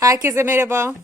Herkese merhaba.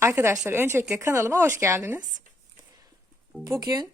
Arkadaşlar öncelikle kanalıma hoş geldiniz. Bugün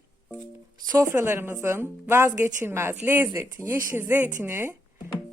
sofralarımızın vazgeçilmez lezzeti yeşil zeytini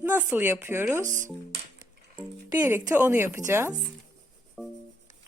nasıl yapıyoruz? Birlikte onu yapacağız.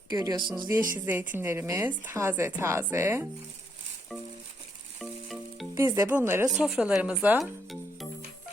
Görüyorsunuz yeşil zeytinlerimiz taze taze. Biz de bunları sofralarımıza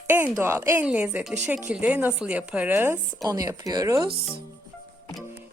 en doğal, en lezzetli şekilde nasıl yaparız onu yapıyoruz.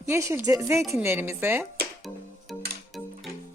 Yeşil zeytinlerimize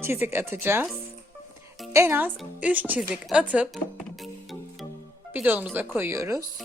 çizik atacağız. En az 3 çizik atıp bidonumuza koyuyoruz.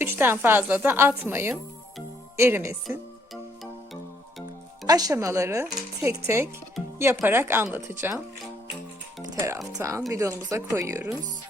3'ten fazla da atmayın. Erimesin. Aşamaları tek tek yaparak anlatacağım. Bir taraftan bidonumuza koyuyoruz.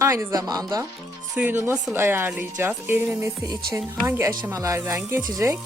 Aynı zamanda suyunu nasıl ayarlayacağız, erimemesi için hangi aşamalardan geçecek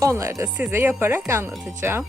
onları da size yaparak anlatacağım.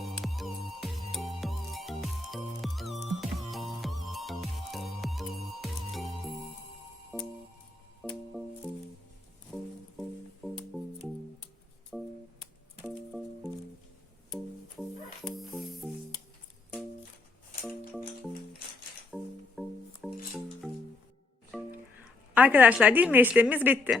Arkadaşlar dilme işlemimiz bitti.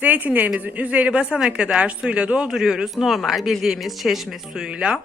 Zeytinlerimizin üzeri basana kadar suyla dolduruyoruz. Normal bildiğimiz çeşme suyuyla.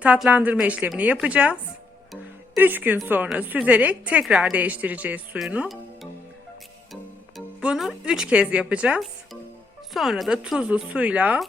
Tatlandırma işlemini yapacağız. 3 gün sonra süzerek tekrar değiştireceğiz suyunu. Bunu 3 kez yapacağız. Sonra da tuzlu suyla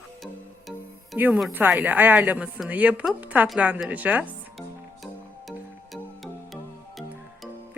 yumurtayla ayarlamasını yapıp tatlandıracağız.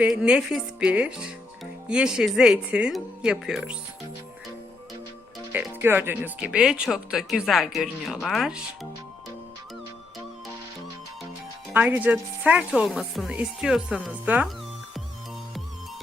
Ve nefis bir yeşil zeytin yapıyoruz. Evet gördüğünüz gibi çok da güzel görünüyorlar. Ayrıca sert olmasını istiyorsanız da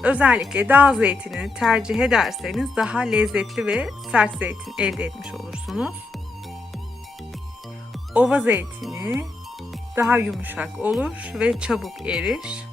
özellikle dağ zeytini tercih ederseniz daha lezzetli ve sert zeytin elde etmiş olursunuz. Ova zeytini daha yumuşak olur ve çabuk erir.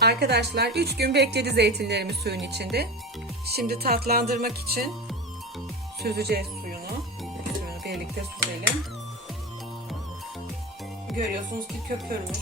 Arkadaşlar 3 gün bekledi zeytinlerimiz suyun içinde. Şimdi tatlandırmak için süzeceğiz suyunu. Suyunu birlikte süzelim. Görüyorsunuz ki köpürmüş.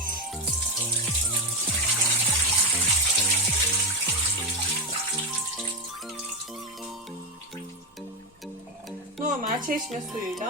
Normal çeşme suyuyla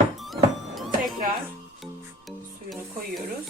tekrar suyunu koyuyoruz.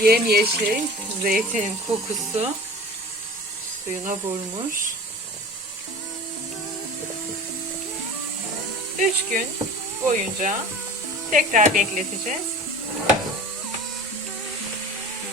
Yemyeşil zeytinin kokusu suyuna vurmuş. Üç gün boyunca tekrar bekleteceğiz.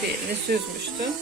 Diğerini süzmüştüm.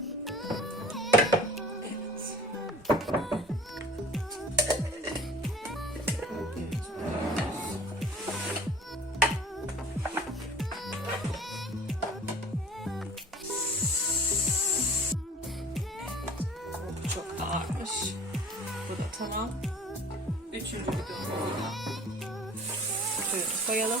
Koyalım.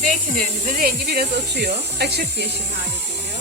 Zeytinlerimizin rengi biraz açıyor. Açık yeşil hale geliyor.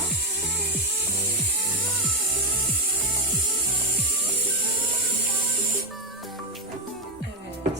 Evet.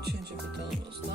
Üçüncü bidonumuzda.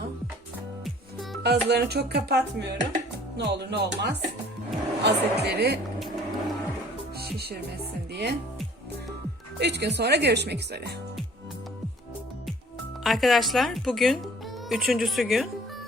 Ağızlarını çok kapatmıyorum. Ne olur ne olmaz. Asitleri şişirmesin diye. 3 gün sonra görüşmek üzere. Arkadaşlar bugün Üçüncüsü gün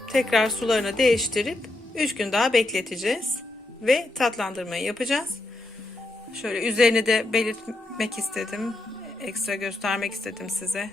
tekrar sularını değiştirip 3 gün daha bekleteceğiz. Ve tatlandırmayı yapacağız. Şöyle üzerine de belirtmek istedim. Ekstra göstermek istedim size.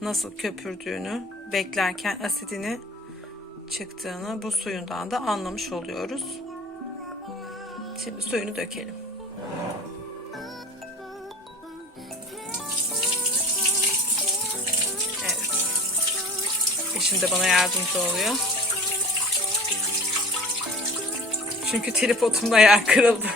Nasıl köpürdüğünü, beklerken asidini çıktığını bu suyundan da anlamış oluyoruz. Şimdi suyunu dökelim. Evet. Eşim de bana yardımcı oluyor. Çünkü tripodumda yer kırıldı.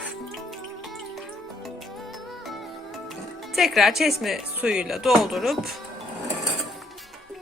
Tekrar çeşme suyuyla doldurup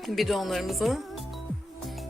bidonlarımızı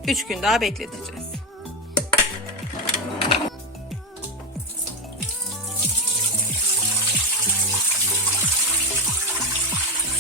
3 gün daha bekleteceğiz.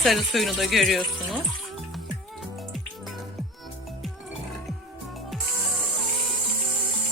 Sarı suyunu da görüyorsunuz.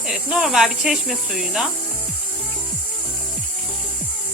Evet normal bir çeşme suyuyla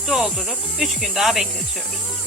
doldurup 3 gün daha bekletiyoruz.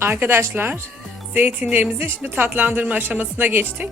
Arkadaşlar zeytinlerimizi şimdi tatlandırma aşamasına geçtik.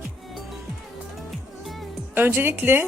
Öncelikle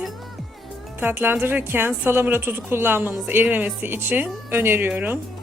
tatlandırırken salamura tuzu kullanmanızı erimemesi için öneriyorum.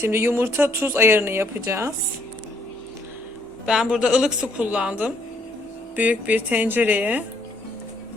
Şimdi yumurta tuz ayarını yapacağız. Ben burada ılık su kullandım. Büyük bir tencereye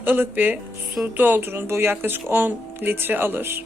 ılık bir su doldurun. Bu yaklaşık 10 litre alır.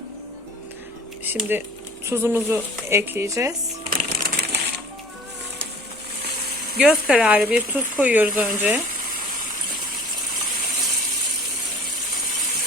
Şimdi tuzumuzu ekleyeceğiz. Göz kararı bir tuz koyuyoruz önce.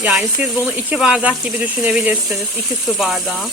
Yani siz bunu iki bardak gibi düşünebilirsiniz. iki su bardağı.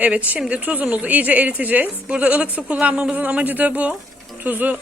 Evet şimdi tuzumuzu iyice eriteceğiz. Burada ılık su kullanmamızın amacı da bu. Tuzu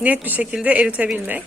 net bir şekilde eritebilmek.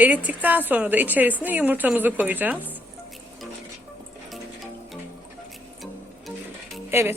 Erittikten sonra da içerisine yumurtamızı koyacağız. Evet,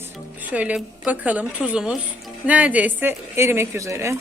şöyle bakalım tuzumuz neredeyse erimek üzere.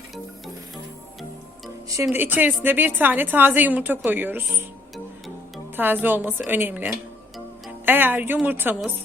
Şimdi içerisine bir tane taze yumurta koyuyoruz. Taze olması önemli. Eğer yumurtamız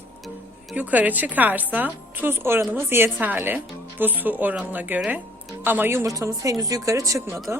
yukarı çıkarsa tuz oranımız yeterli bu su oranına göre. Ama yumurtamız henüz yukarı çıkmadı.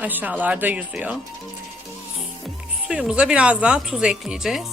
Aşağılarda yüzüyor. Suyumuza biraz daha tuz ekleyeceğiz.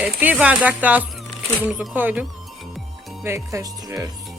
Evet bir bardak daha tuzumuzu koyduk ve karıştırıyoruz.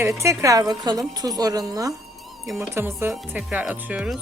Evet tekrar bakalım tuz oranına. Yumurtamızı tekrar atıyoruz.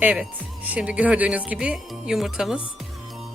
Evet. Şimdi gördüğünüz gibi yumurtamız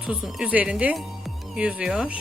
tuzun üzerinde yüzüyor.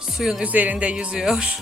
Suyun üzerinde yüzüyor.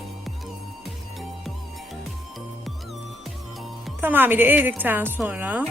Tamamıyla eridikten sonra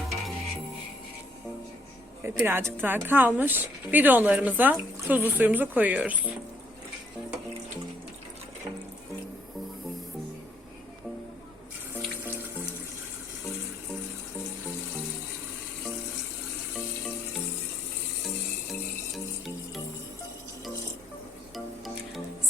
birazcık daha kalmış bidonlarımıza tuzlu suyumuzu koyuyoruz.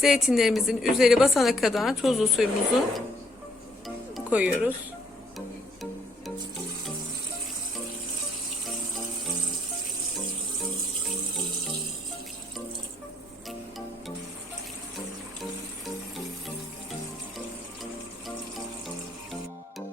Zeytinlerimizin üzeri basana kadar tuzlu suyumuzu koyuyoruz.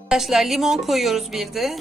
Arkadaşlar limon koyuyoruz bir de.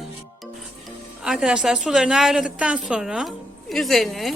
Arkadaşlar sularını ayarladıktan sonra üzerine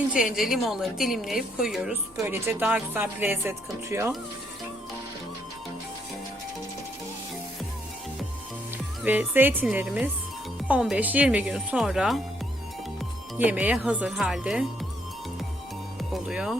ince ince limonları dilimleyip koyuyoruz. Böylece daha güzel bir lezzet katıyor. Ve zeytinlerimiz 15-20 gün sonra yemeğe hazır halde oluyor.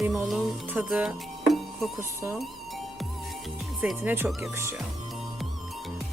Limonun tadı, kokusu zeytine çok yakışıyor.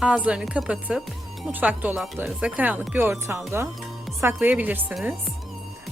Ağızlarını kapatıp mutfak dolaplarınıza karanlık bir ortamda saklayabilirsiniz.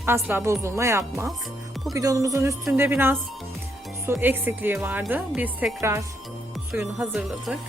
Asla bozulma yapmaz. Bu bidonumuzun üstünde biraz su eksikliği vardı. Biz tekrar suyunu hazırladık.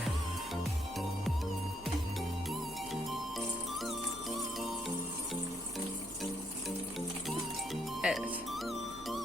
Evet.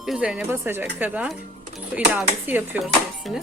Üzerine basacak kadar su ilavesi yapıyoruz hepsini.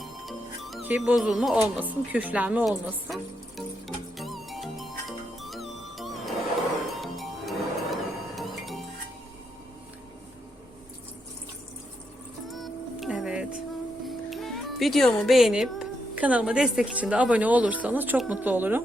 Ki bozulma olmasın, küflenme olmasın. Videomu beğenip kanalıma destek için de abone olursanız çok mutlu olurum.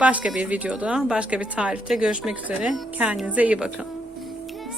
Başka bir videoda, başka bir tarifte görüşmek üzere. Kendinize iyi bakın.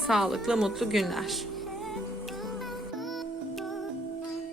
Sağlıklı, mutlu günler.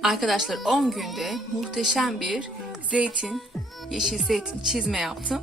Arkadaşlar 10 günde muhteşem bir zeytin, yeşil zeytin çizme yaptım.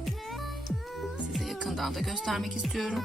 Size yakından da göstermek istiyorum.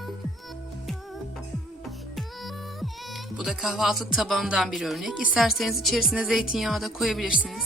Bu da kahvaltılık tabağından bir örnek. İsterseniz içerisine zeytinyağı da koyabilirsiniz.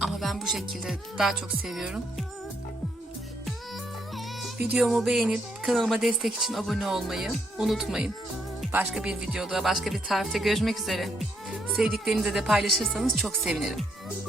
Ama ben bu şekilde daha çok seviyorum. Videomu beğenip kanalıma destek için abone olmayı unutmayın. Başka bir videoda, başka bir tarifte görüşmek üzere. Sevdiklerinizle de paylaşırsanız çok sevinirim.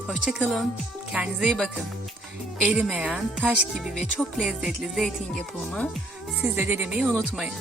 Hoşçakalın. Kendinize iyi bakın. Erimeyen, taş gibi ve çok lezzetli zeytin yapımı siz de denemeyi unutmayın.